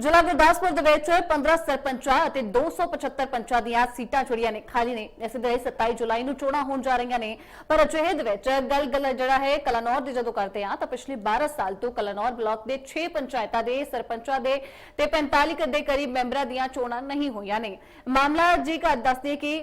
ਜ਼ਿਲ੍ਹਾ ਗੁਰਦਾਸਪੁਰ ਦੇ ਵਿੱਚ 15 ਸਰਪੰਚਾਂ ਅਤੇ 275 ਪੰਚਾਂ ਦੀਆਂ ਸੀਟਾਂ ਜਿਹੜੀਆਂ ਨੇ ਖਾਲੀ ਨੇ। ਇਸੇ ਦੇ 27 ਜੁਲਾਈ ਨੂੰ ਚੋਣਾਂ ਹੋਣ ਜਾ ਰਹੀਆਂ ਨੇ। ਪਰ ਅਜਿਹੇ ਦੇ ਵਿੱਚ ਗੱਲ ਗੱਲ ਜਿਹੜਾ ਹੈ, ਕਲਾਨੌਰ ਦੀ ਜਦੋਂ ਕਰਦੇ ਆ ਤਾਂ ਪਿਛਲੇ 12 ਸਾਲ ਤੋਂ ਕਲਾਨੌਰ ਬਲਾਕ ਦੇ 6 ਪੰਚਾਇਤਾਂ ਦੇ ਸਰਪੰਚਾਂ ਦੇ ਤੇ 45 ਦੇ ਕਰੀਬ ਮੈਂਬਰਾਂ ਦੀਆਂ ਚੋਣਾਂ ਨਹੀਂ ਹੋਈਆਂ ਨੇ। ਮਾਮਲਾ ਜੀ ਕਾ ਦੱਸਦੇ ਕਿ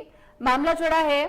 ਮਾਮਲਾ ਜਿਹੜਾ ਹੈ,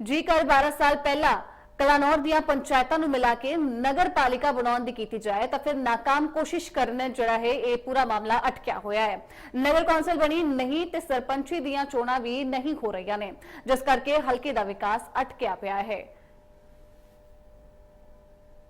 ਜੀ ਕਰ 12 ਸਾਲ ਪਹਿਲਾਂ ਕਲਾਨੌਰ ਦੀਆਂ ਪੰਚਾਇਤਾਂ ਨੂੰ ਮਿਲਾ ਕੇ ਨਗਰ ਪਾਲਿਕਾ ਬਣਾਉਣ ਦੀ ਕੀਤੀ ਜਾਏ ਤਾਂ ਫਿਰ ਨਾਕਾਮ ਕੋਸ਼ਿਸ਼ ਕਰਨ ਜਿਹੜਾ ਹੈ, ਇਹ ਪੂਰਾ ਮਾਮਲਾ ਅਟਕਿਆ ਹੋਇਆ ਹੈ। ਨਗਰ ਕੌਂਸਲ ਬਣੀ ਨਹੀਂ ਤੇ ਸਰਪੰਚੀ ਦੀਆਂ ਚੋਣਾਂ ਵੀ ਨਹੀਂ ਹੋ ਰਹੀਆਂ ਨੇ, ਜਿਸ ਕਰਕੇ ਹਲਕੇ ਦਾ ਵਿਕਾਸ ਅਟਕਿਆ ਪਿਆ ਹੈ।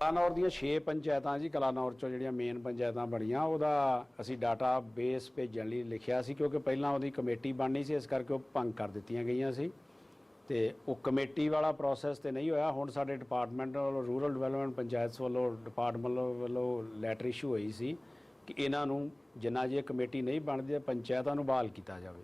ਕਲਾਨੌਰ ਦੀਆਂ 6 ਪੰਚਾਇਤਾਂ ਜੀ, ਕਲਾਨੌਰ ਚੋਂ ਜਿਹੜੀਆਂ ਮੇਨ ਪੰਚਾਇਤਾਂ ਬਣੀਆਂ, ਉਹਦਾ ਅਸੀਂ ਡਾਟਾ ਬੇਸ ਭੇਜਣ ਲਈ ਲਿਖਿਆ ਸੀ, ਕਿਉਂਕਿ ਪਹਿਲਾਂ ਉਹਦੀ ਕਮੇਟੀ ਬਣਨੀ ਸੀ, ਇਸ ਕਰਕੇ ਉਹ ਭੰਗ ਕਰ ਦਿੱਤੀਆਂ ਗਈਆਂ ਸੀ। ਤੇ ਉਹ ਕਮੇਟੀ ਵਾਲਾ ਪ੍ਰੋਸੈਸ ਤੇ ਨਹੀਂ ਹੋਇਆ। ਹੁਣ ਸਾਡੇ ਡਿਪਾਰਟਮੈਂਟ ਵੱਲੋਂ ਰੂਰਲ ਡਿਵੈਲਪਮੈਂਟ ਪੰਚਾਇਤਸ ਵੱਲੋਂ ਡਿਪਾਰਟਮੈਂਟ ਵੱਲੋਂ ਲੈਟਰ ਇਸ਼ੂ ਹੋਈ ਸੀ ਕਿ ਇਹਨਾਂ ਨੂੰ ਜਿੰਨਾ ਜੇ ਕਮੇਟੀ ਨਹੀਂ ਬਣਦੀ ਤਾਂ ਪੰਚਾਇਤਾਂ ਨੂੰ ਬਹਾਲ ਕੀਤਾ ਜਾਵੇ।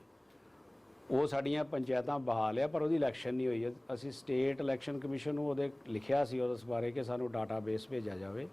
ਉਹ ਸਾਡੀਆਂ ਪੰਚਾਇਤਾਂ ਬਹਾਲ ਆ, ਪਰ ਉਹਦੀ ਇਲੈਕਸ਼ਨ ਨਹੀਂ ਹੋਈ। ਅਸੀਂ ਸਟੇਟ ਇਲੈਕਸ਼ਨ ਕਮਿਸ਼ਨ ਨੂੰ ਉਹਦੇ ਲਿਖਿਆ ਸੀ ਉਸ ਬਾਰੇ ਕਿ ਸਾਨੂੰ ਡਾਟਾਬੇਸ ਭੇਜਿਆ ਜਾਵੇ।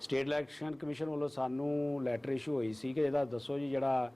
ਸਟੇਟ ਇਲੈਕਸ਼ਨ ਕਮਿਸ਼ਨ ਵੱਲੋਂ ਸਾਨੂੰ ਲੈਟਰ ਇਸ਼ੂ ਹੋਈ ਸੀ ਕਿ ਇਹਦਾ ਦੱਸੋ ਜੀ ਜਿਹੜਾ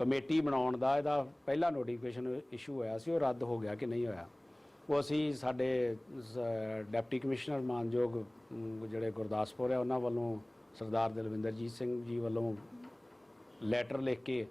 ਕਮੇਟੀ ਬਣਾਉਣ ਦਾ ਇਹਦਾ ਪਹਿਲਾ ਨੋਟੀਫਿਕੇਸ਼ਨ ਇਸ਼ੂ ਹੋਇਆ ਸੀ, ਉਹ ਰੱਦ ਹੋ ਗਿਆ ਕਿ ਨਹੀਂ ਹੋਇਆ। ਉਹ ਅਸੀਂ ਸਾਡੇ, ਸ- ਡਿਪਟੀ ਕਮਿਸ਼ਨਰ ਮਾਨਯੋਗ ਜਿਹੜੇ ਗੁਰਦਾਸਪੁਰ ਹੈ ਉਹਨਾਂ ਵੱਲੋਂ ਸਰਦਾਰ ਦਲਵਿੰਦਰਜੀਤ ਸਿੰਘ ਜੀ ਵੱਲੋਂ ਲੈਟਰ ਲਿਖ ਕੇ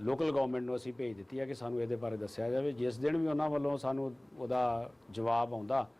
ਲੋਕਲ ਗਵਰਨਮੈਂਟ ਨੂੰ ਅਸੀਂ ਭੇਜ ਦਿੱਤੀ ਹੈ ਕਿ ਸਾਨੂੰ ਇਹਦੇ ਬਾਰੇ ਦੱਸਿਆ ਜਾਵੇ। ਜਿਸ ਦਿਨ ਵੀ ਉਹਨਾਂ ਵੱਲੋਂ ਸਾਨੂੰ ਉਹਦਾ ਜਵਾਬ ਆਉਂਦਾ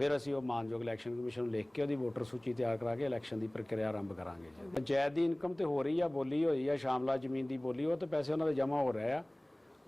ਫਿਰ ਅਸੀਂ ਉਹ ਮਾਨਯੋਗ ਇਲੈਕਸ਼ਨ ਕਮਿਸ਼ਨ ਨੂੰ ਲਿਖ ਕੇ ਉਹਦੀ ਵੋਟਰ ਸੂਚੀ ਤਿਆਰ ਕਰਾ ਕੇ ਇਲੈਕਸ਼ਨ ਦੀ ਪ੍ਰਕਿਰਿਆ ਆਰੰਭ ਕਰਾਂਗੇ ਜੀ। ਪੰਚਾਇਤ ਦੀ ਇਨਕਮ ਤੇ ਹੋ ਰਹੀ ਆ, ਬੋਲੀ ਹੋਈ ਆ, ਸ਼ਾਮਲਾ ਜ਼ਮੀਨ ਦੀ ਬੋਲੀ, ਉਹ ਤੇ ਪੈਸੇ ਉਹਨਾਂ ਦੇ ਜਮ੍ਹਾਂ ਹੋ ਰਹੇ ਆ।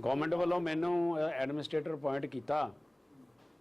ਗਵਰਨਮੈਂਟ ਵੱਲੋਂ ਮੈਨੂੰ ਐਡਮਿਨਿਸਟ੍ਰੇਟਰ ਅਪਾਇੰਟ ਕੀਤਾ।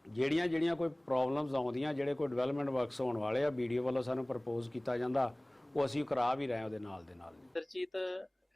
ਜਿਹੜੀਆਂ ਜਿਹੜੀਆਂ ਕੋਈ ਪ੍ਰੋਬਲਮਸ ਆਉਂਦੀਆਂ, ਜਿਹੜੇ ਕੋਈ ਡਿਵੈਲਪਮੈਂਟ ਵਰਕਸ ਹੋਣ ਵਾਲੇ ਆ ਵੀਡੀਓ ਵੱਲੋਂ ਸਾਨੂੰ ਪ੍ਰਪੋਜ਼ ਕੀਤਾ ਜਾਂਦਾ, ਉਹ ਅਸੀਂ ਕਰਾ ਵੀ ਰਹੇ ਉਹਦੇ ਨਾਲ ਦੇ ਨਾਲ। Darjit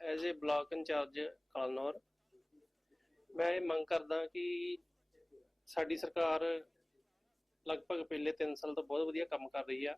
as a block incharge Kalanaur. ਮੈਂ ਇਹ ਮੰਗ ਕਰਦਾ ਕਿ ਸਾਡੀ ਸਰਕਾਰ ਲਗਭਗ ਪਿਛਲੇ 3 ਸਾਲ ਤੋਂ ਬਹੁਤ ਵਧੀਆ ਕੰਮ ਕਰ ਰਹੀ ਆ।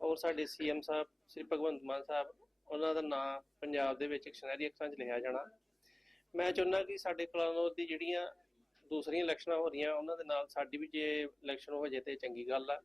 ਔਰ ਸਾਡੇ ਸੀਐਮ ਸਾਹਿਬ, ਸ੍ਰੀ ਭਗਵੰਤ ਮਾਨ ਸਾਹਿਬ, ਉਹਨਾਂ ਦਾ ਨਾਮ ਪੰਜਾਬ ਦੇ ਵਿੱਚ ਇੱਕ ਸੁਨਹਿਰੀ ਅੱਖਰਾਂ 'ਚ ਲਿਖਿਆ ਜਾਣਾ। ਮੈਂ ਚਾਹੁੰਦਾ ਕਿ ਸਾਡੇ ਕਲਨੌਰ ਦੀ ਜਿਹੜੀਆਂ ਦੂਸਰੀਆਂ ਇਲੈਕਸ਼ਨਾਂ ਹੋ ਰਹੀਆਂ, ਉਹਨਾਂ ਦੇ ਨਾਲ ਸਾਡੀ ਵੀ ਜੇ ਇਲੈਕਸ਼ਨ ਹੋ ਜੇ ਤੇ ਚੰਗੀ ਗੱਲ ਆ।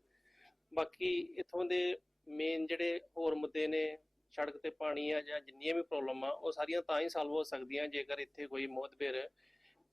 ਬਾਕੀ ਇਥੋਂ ਦੇ ਮੇਨ ਜਿਹੜੇ ਹੋਰ ਮੁੱਦੇ ਨੇ, ਸੜਕ ਤੇ ਪਾਣੀ ਆ ਜਾਂ ਜਿੰਨੀਆਂ ਵੀ ਪ੍ਰੋਬਲਮ ਆ, ਉਹ ਸਾਰੀਆਂ ਤਾਂ ਹੀ ਸੋਲਵ ਹੋ ਸਕਦੀਆਂ ਜੇਕਰ ਇੱਥੇ ਕੋਈ ਮੋਦਬੇਰ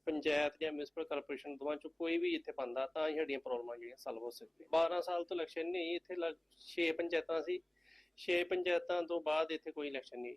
ਪੰਚਾਇਤ ਜਾਂ ਮਿਊਨਿਸਪਲ ਕਾਰਪੋਰੇਸ਼ਨ ਦੋਵਾਂ ਚੋਂ ਕੋਈ ਵੀ ਇੱਥੇ ਬੰਦਾ ਤਾਂ ਹੀ ਸਾਡੀਆਂ ਪ੍ਰੋਬਲਮਾਂ ਜਿਹੜੀਆਂ ਸੋਲਵ ਹੋ ਸਕਦੀਆਂ। 12 ਸਾਲ ਤੋਂ ਇਲੈਕਸ਼ਨ ਨਹੀਂ, ਇੱਥੇ 6 ਪੰਚਾਇਤਾਂ ਸੀ। 6 ਪੰਚਾਇਤਾਂ ਤੋਂ ਬਾਅਦ ਇੱਥੇ ਕੋਈ ਇਲੈਕਸ਼ਨ ਨਹੀਂ।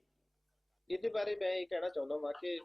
ਇਹਦੇ ਬਾਰੇ ਮੈਂ ਇਹ ਕਹਿਣਾ ਚਾਹੁੰਦਾ ਹਾਂ ਕਿ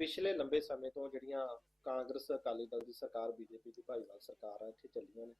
ਪਿਛਲੇ ਲੰਬੇ ਸਮੇਂ ਤੋਂ ਜਿਹੜੀਆਂ ਕਾਂਗਰਸ, ਅਕਾਲੀ ਦਲ ਦੀ ਸਰਕਾਰ, ਬੀਜੇਪੀ ਦੀ ਭਾਈਵਾਲ ਸਰਕਾਰ ਆ ਇੱਥੇ ਚੱਲੀਆਂ ਨੇ,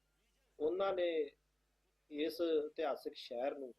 ਉਹਨਾਂ ਨੇ ਇਸ ਇਤਿਹਾਸਿਕ ਸ਼ਹਿਰ ਨੂੰ,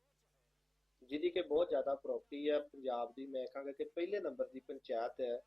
ਜਿਹਦੀ ਕਿ ਬਹੁਤ ਜ਼ਿਆਦਾ ਪ੍ਰਾਪਰਟੀ ਹੈ ਪੰਜਾਬ ਦੀ, ਮੈਂ ਕਹਾਂਗਾ ਕਿ ਪਹਿਲੇ ਨੰਬਰ ਦੀ ਪੰਚਾਇਤ ਹੈ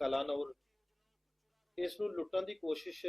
ਕਲਾਨੌਰ ਇਸ ਨੂੰ ਲੁੱਟਣ ਦੀ ਕੋਸ਼ਿਸ਼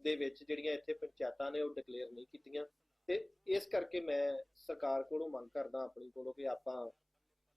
ਦੇ ਵਿੱਚ ਜਿਹੜੀਆਂ ਇੱਥੇ ਪੰਚਾਇਤਾਂ ਨੇ ਉਹ ਡਿਕਲੇਅਰ ਨਹੀਂ ਕੀਤੀਆਂ। ਤੇ ਇਸ ਕਰਕੇ ਮੈਂ ਸਰਕਾਰ ਕੋਲੋਂ ਮੰਗ ਕਰਦਾ, ਆਪਣੀ ਕੋਲੋਂ ਕਿ ਆਪਾਂ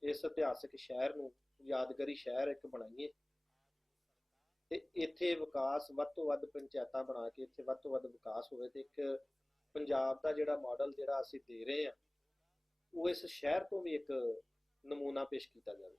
ਇਸ ਇਤਿਹਾਸਿਕ ਸ਼ਹਿਰ ਨੂੰ ਯਾਦਗਾਰੀ ਸ਼ਹਿਰ ਇੱਕ ਬਣਾਈਏ। ਤੇ ਇੱਥੇ ਵਿਕਾਸ ਵੱਧ ਤੋਂ ਵੱਧ ਪੰਚਾਇਤਾਂ ਬਣਾ ਕੇ ਇੱਥੇ ਵੱਧ ਤੋਂ ਵੱਧ ਵਿਕਾਸ ਹੋਵੇ ਤੇ ਇੱਕ ਪੰਜਾਬ ਦਾ ਜਿਹੜਾ ਮਾਡਲ ਜਿਹੜਾ ਅਸੀਂ ਦੇ ਰਹੇ ਹਾਂ, ਉਹ ਇਸ ਸ਼ਹਿਰ ਤੋਂ ਵੀ ਇੱਕ ਨਮੂਨਾ ਪੇਸ਼ ਕੀਤਾ ਜਾਵੇ।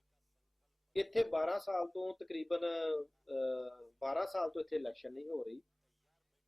ਇੱਥੇ 12 ਸਾਲ ਤੋਂ ਤਕਰੀਬਨ ਅਹ, 12 ਸਾਲ ਤੋਂ ਇੱਥੇ ਇਲੈਕਸ਼ਨ ਨਹੀਂ ਹੋ ਰਹੀ।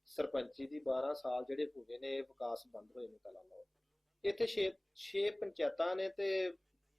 ਸਰਪੰਚੀ ਦੀ 12 ਸਾਲ ਜਿਹੜੇ ਹੋ ਗਏ ਨੇ ਵਿਕਾਸ ਬੰਦ ਹੋਏ ਨੇ ਕਲਾਨੌਰ ਇੱਥੇ 6 6 ਪੰਚਾਇਤਾਂ ਨੇ ਤੇ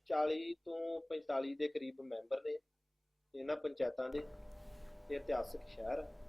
40 ਤੋਂ 45 ਦੇ ਕਰੀਬ ਮੈਂਬਰ ਨੇ। ਇਹਨਾਂ ਪੰਚਾਇਤਾਂ ਦੇ ਇਤਿਹਾਸਕ ਸ਼ਹਿਰ। ਹੈ